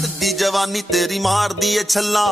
ਚੜਦੀ ਜਵਾਨੀ ਤੇਰੀ ਮਾਰਦੀ ਏ ਛੱਲਾ।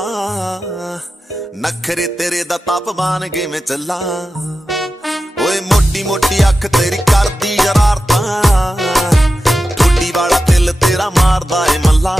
ਨਖਰੇ ਤੇਰੇ ਦਾ ਤਾਪਮਾਨ ਕਿਵੇਂ ਚੱਲਾ। ਓਏ ਮੋਟੀ ਮੋਟੀ ਅੱਖ ਤੇਰੀ ਕਰਦੀ ਜਰਾਰਤਾਂ ਠੁੱਡੀ ਵਾਲਾ ਤਿਲ ਤੇਰਾ ਮਾਰਦਾ ਏ ਮੱਲਾ।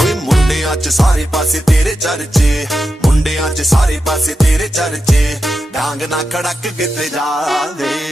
ਓਏ ਮੁੰਡਿਆਂ 'ਚ ਸਾਰੇ ਪਾਸੇ ਤੇਰੇ ਚਰਚੇ। ਮੁੰਡਿਆਂ 'ਚ ਸਾਰੇ ਪਾਸੇ ਤੇਰੇ ਚਰਚੇ। ਡਾਂਗ ਨਾ ਖੜਕ ਕਿਤੇ ਜਾਵੇ।